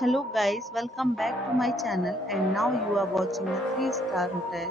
Hello guys, welcome back to my channel and now you are watching a 3 star hotel.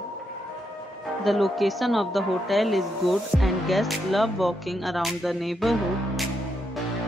The location of the hotel is good and guests love walking around the neighborhood.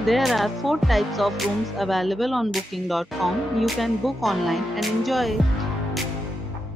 There are 4 types of rooms available on booking.com. You can book online and enjoy it.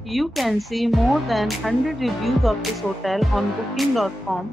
You can see more than 100 reviews of this hotel on booking.com.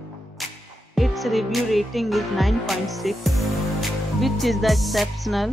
Its review rating is 9.6 which is the exceptional